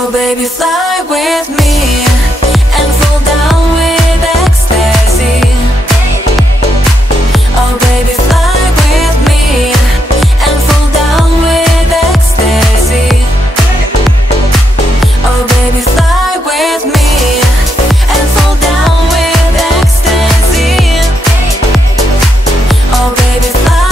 Oh, baby, fly with me.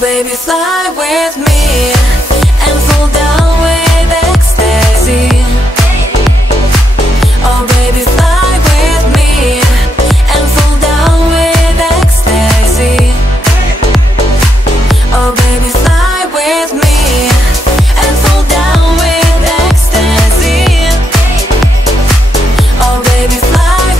baby, fly with me and fall down.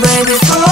baby, for.